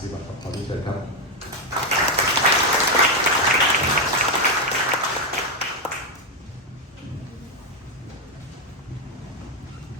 สิบบาทครับขอเชิญครับ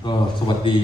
ก็สวัสดี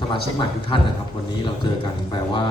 สมาชิกใหม่ทุกท่านนะครับ วันนี้เราเจอกันแปลว่า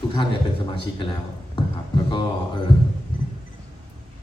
ทุกท่านเนี่ยเป็นสมาชิกกันแล้วนะครับ แล้วก็เออ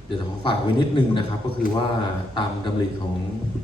เดี๋ยวจะขอฝากไว้นิดนึงนะครับ ก็คือว่าตามดำริของ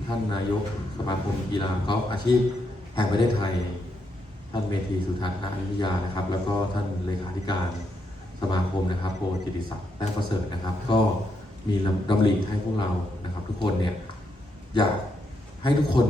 ท่านนายกสมาคมกีฬากอล์ฟอาชีพแห่งประเทศไทย ท่านเมธีสุทัศน์นาอยุยานะครับ แล้วก็ท่านเลขาธิการสมาคมนะครับโปรจิติศักดิ์แป้ประเสริฐนะครับ ก็มีดำริให้พวกเรานะครับ ทุกคนเนี่ยอยากให้ทุกคน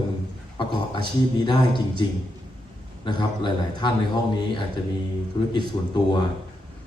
ประกอบอาชีพนี้ได้จริง ๆนะครับ หลาย ๆ ท่านในห้องนี้อาจจะมีธุรกิจส่วนตัว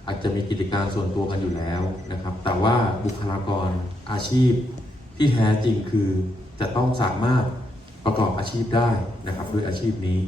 อาจจะมีกิจการส่วนตัวกันอยู่แล้วนะครับ แต่ว่าบุคลากรอาชีพที่แท้จริงคือจะต้องสามารถประกอบอาชีพได้นะครับด้วยอาชีพนี้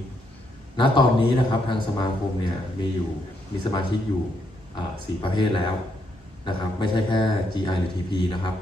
ณตอนนี้นะครับทางสมาคมเนี่ยมีอยู่มีสมาชิกอยู่สี่ประเภทแล้วนะครับไม่ใช่แค่ GI หรือ TP นะครับ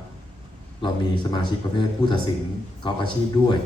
เรามีสมาชิกประเภทผู้ตัดสินกอล์ฟอาชีพด้วย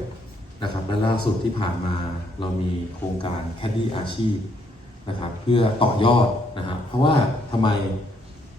นะครับและล่าสุดที่ผ่านมาเรามีโครงการแคดดี้อาชีพนะครับเพื่อต่อยอดนะครับเพราะว่าทำไม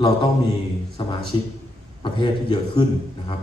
เราต้องมีสมาชิกประเภทที่เยอะขึ้นนะครับ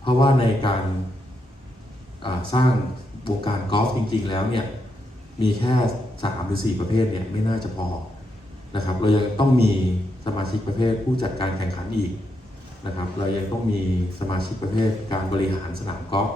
เพราะว่าในการสร้างวงการกอล์ฟจริง ๆ แล้วเนี่ย มีแค่ 3 หรือ 4 ประเภทเนี่ยไม่น่าจะพอนะครับ เรายังต้องมีสมาชิกประเภทผู้จัดการแข่งขันอีกนะครับ เรายังต้องมีสมาชิกประเภทการบริหารสนามกอล์ฟ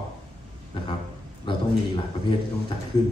นะครับ เราต้องมีหลายประเภทที่ต้องจัดขึ้น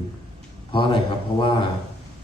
เพราะอะไรครับ เพราะว่า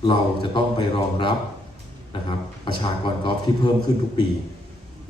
เราจะต้องไปรองรับนะครับประชากรกอล์ฟที่เพิ่มขึ้นทุกปี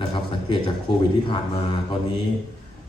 นะครับ สังเกตจากโควิดที่ผ่านมาตอนนี้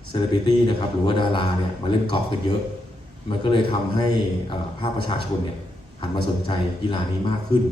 เซเลบริตี้นะครับหรือว่าดาราเนี่ยมาเล่นกอล์ฟกันเยอะ มันก็เลยทำให้อ่าภาคประชาชนเนี่ยหันมาสนใจกีฬานี้มากขึ้น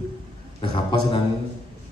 นะครับ เพราะฉะนั้น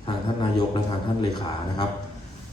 ทางท่านนายกและทางท่านเลขานะครับ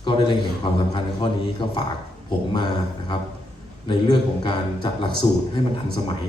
ก็ได้เล็งเห็นความสำคัญในข้อนี้ก็ฝากผมมานะครับ ในเรื่องของการจัดหลักสูตรให้มันทันสมัย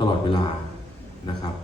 ตลอดเวลานะครับ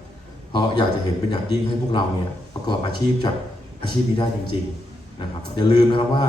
เพราะอยากจะเห็นเป็นอย่างยิ่งให้พวกเราเนี่ยประกอบอาชีพจากอาชีพนี้ได้จริง ๆนะครับ อย่าลืมนะครับว่า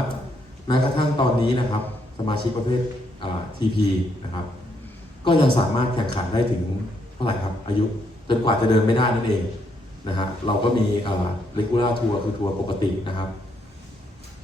แม้กระทั่งตอนนี้นะครับ สมาชิกประเภทอ่า TP นะครับ ก็ยังสามารถแข่งขันได้ถึงเท่าไหร่ครับ อายุจนกว่าจะเดินไม่ได้นั่นเองนะฮะเราก็มีเอ่อ regular tour คือทัวร์ปกตินะครับ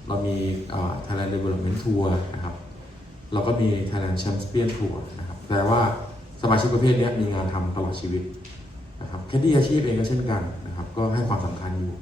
เรามีเอ่อ Thailand Development Tour นะครับ เราก็มี Thailand Champion Tour นะครับแปลว่าสมาชิกประเภทนี้มีงานทำตลอดชีวิตนะครับแคดดี้อาชีพเองก็เช่นกันนะครับ ก็ให้ความสำคัญอยู่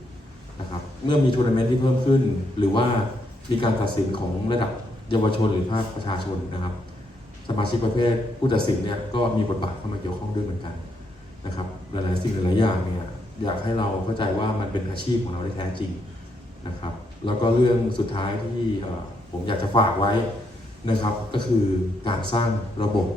นะครับเมื่อมีทัวร์นาเมนต์ที่เพิ่มขึ้น หรือว่ามีการตัดสินของระดับเยาวชนหรือภาคประชาชนนะครับ สมาชิกประเภทผู้ตัดสินเนี่ยก็มีบทบาทเข้ามาเกี่ยวข้องด้วยเหมือนกันนะครับหลายๆสิ่งหลายๆอย่างเนี่ยอยากให้เราเข้าใจว่ามันเป็นอาชีพของเราได้แท้จริงนะครับ แล้วก็เรื่องสุดท้ายที่ผมอยากจะฝากไว้นะครับ ก็คือการสร้างระบบ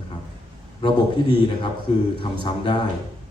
นะครับ ระบบที่ดีนะครับคือทำซ้ำได้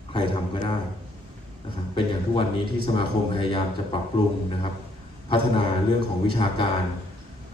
ใครทำก็ได้นะครับเป็นอย่างทุกวันนี้ที่สมาคมพยายามจะปรับปรุงนะครับ พัฒนาเรื่องของวิชาการ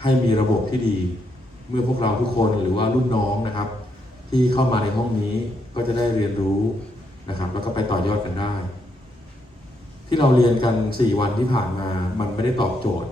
ให้มีระบบที่ดี เมื่อพวกเราทุกคนหรือว่ารุ่นน้องนะครับ ที่เข้ามาในห้องนี้ก็จะได้เรียนรู้นะครับ แล้วก็ไปต่อยอดกันได้ ที่เราเรียนกัน 4 วันที่ผ่านมา มันไม่ได้ตอบโจทย์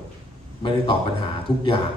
ไม่ได้ตอบปัญหาทุกอย่าง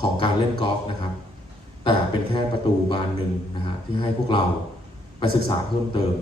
ของการเล่นกอล์ฟนะครับ แต่เป็นแค่ประตูบานหนึ่งนะฮะที่ให้พวกเราไปศึกษาเพิ่มเติม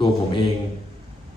ตัวผมเอง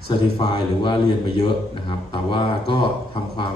เซอร์ติฟายหรือว่าเรียนมาเยอะนะครับ แต่ว่าก็ทำความ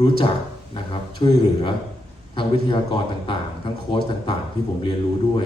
รู้จักนะครับช่วยเหลือ ทั้งวิทยากรต่างๆ ทั้งโค้ชต่างๆ ที่ผมเรียนรู้ด้วย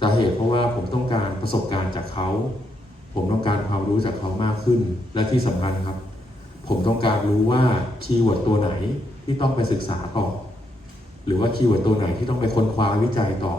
สาเหตุเพราะว่าผมต้องการประสบการณ์จากเขา ผมต้องการความรู้จากเขามากขึ้น และที่สำคัญครับ ผมต้องการรู้ว่าคีย์เวิร์ดตัวไหนที่ต้องไปศึกษาต่อ หรือว่าคีย์เวิร์ดตัวไหนที่ต้องไปค้นคว้าวิจัยต่อ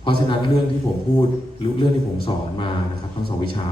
เพราะฉะนั้นเรื่องที่ผมพูดหรือเรื่องที่ผมสอนมานะครับทั้งสองวิชา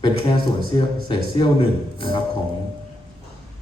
เป็นแค่ส่วนเสี้ยวเศษเสี้ยวหนึ่งนะครับของ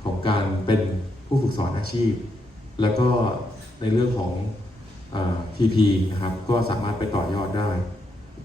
ของการเป็นผู้ฝึกสอนอาชีพ แล้วก็ในเรื่องของอ่อ TP นะครับก็สามารถไปต่อยอดได้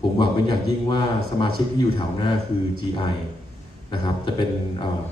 ผมหวังเป็นอย่างยิ่งว่าสมาชิกที่อยู่แถวหน้าคือ GI นะครับจะเป็นเอ่อ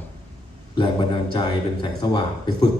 แรงบันดาลใจเป็นแสงสว่างไปฝึก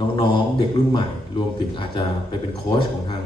น้องๆ เด็กรุ่นใหม่ รวมถึงอาจจะไปเป็นโค้ชของทาง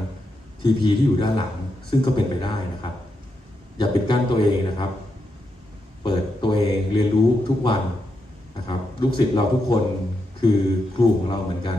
TP ที่อยู่ด้านหลัง ซึ่งก็เป็นไปได้นะครับ อย่าปิดกั้นตัวเองนะครับ เปิดตัวเองเรียนรู้ทุกวันนะครับ ลูกศิษย์เราทุกคนคือครูของเราเหมือนกัน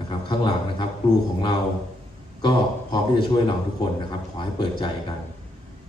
นะครับข้างหลังนะครับครูของเราก็พร้อมที่จะช่วยเราทุกคนนะครับขอให้เปิดใจกัน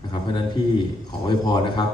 นะครับเพราะฉะนั้นพี่ขอไว้พรนะครับ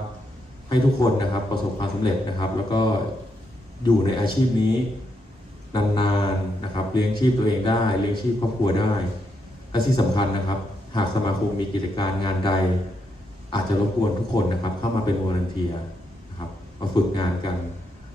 ให้ทุกคนนะครับประสบความสำเร็จนะครับ แล้วก็อยู่ในอาชีพนี้นานๆนะครับเลี้ยงชีพตัวเองได้เลี้ยงชีพครอบครัวได้และที่สำคัญนะครับ หากสมาคมมีกิจการงานใด อาจจะรบกวนทุกคนนะครับ เข้ามาเป็นวอร์เนเทียนะครับมาฝึกงานกัน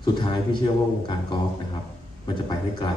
สุดท้ายพี่เชื่อว่าวงการกอล์ฟนะครับ มันจะไปได้ไกล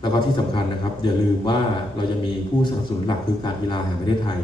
แล้วก็ที่สำคัญนะครับ อย่าลืมว่าเราจะมีผู้สนับสนุนหลักคือการกีฬาแห่งประเทศไทย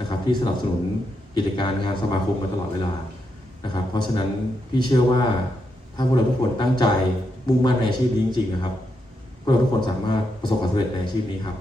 นะครับ ที่สนับสนุนกิจการงานสมาคมมาตลอดเวลานะครับ เพราะฉะนั้นพี่เชื่อว่าถ้าพวกเราทุกคนตั้งใจมุ่งมั่นในอาชีพนี้จริงๆนะครับ พวกเราทุกคนสามารถประสบความสำเร็จในอาชีพนี้ครับ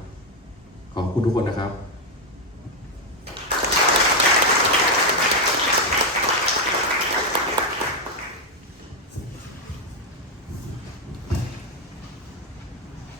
ขอบคุณทุกคนนะครับ